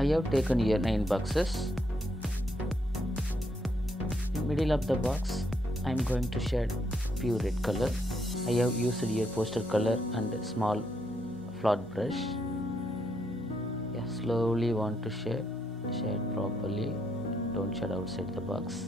I have taken here 9 boxes. In middle of the box I am going to shade pure red color. I have used here poster color and small flat brush. Yeah slowly want to shade shade properly. Don't shade outside the box.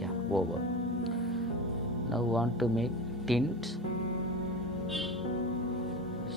Yeah over. Now want to make tint.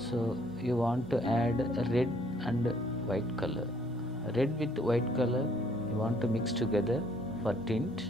So you want to add red and white color red with white color you want to mix together for tint.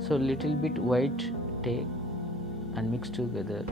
So little bit white take and mix together.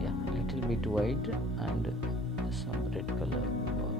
Yeah little bit white and some red color.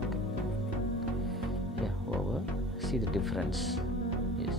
Okay. yeah over. See the difference. Yes.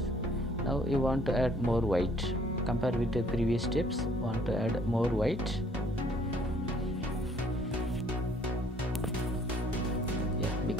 Now you want to add more white. Compare with the previous steps. Want to add more white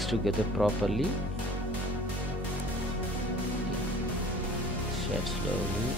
together properly. Slowly.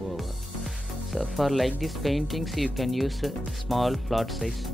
Over. So for like these paintings you can use small flat size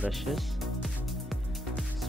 brushes.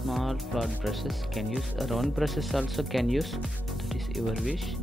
Small flat brushes can use uh, round brushes also can use. That is your wish.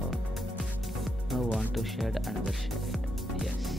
Oh. now want to shade another shade. Yes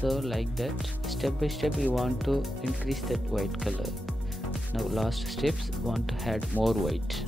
so like that. Step by step you want to increase that white color. Now last steps want to add more white.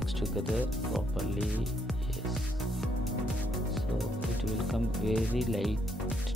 Mix together properly yes. So it will come very light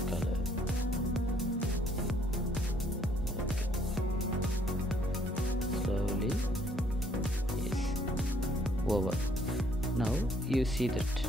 color. Okay. Slowly yes. Over now you see that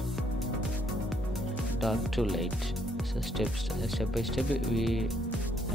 dark to light. So steps step by step we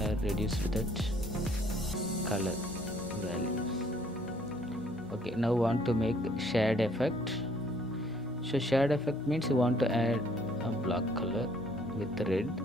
are reduced that color values. Okay now want to make shade effect. So shade effect means you want to add a black color with red.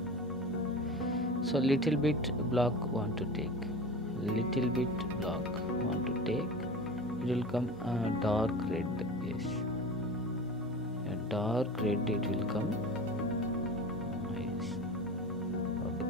So little bit black want to take. Little bit black want to take. It will come uh, dark red yes a dark red it will come.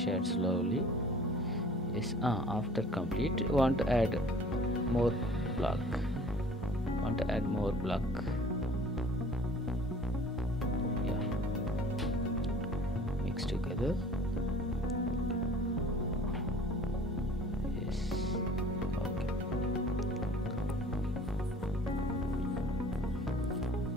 Shade slowly. Yes ah after complete want to add more black want to add more black yeah. Mix together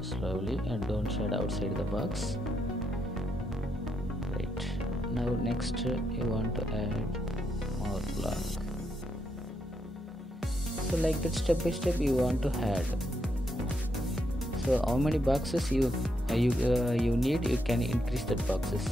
slowly and don't shed outside the box. Right. Now next uh, you want to add more black so like that step by step you want to add. So how many boxes you uh, you uh, you need you can increase the boxes.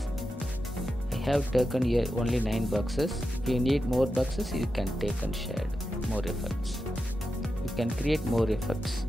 I have taken here only nine boxes. If you need more boxes you can take and shade more effects you can create more effects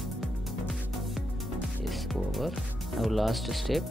over. Now last step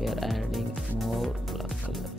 we are adding more black color.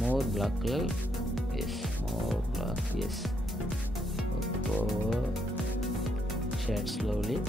More black color yes more black yes. Over shade slowly.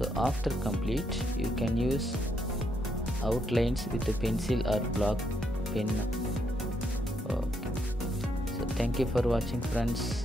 So after complete you can use outlines with a pencil or block pen. Okay thank you for watching friends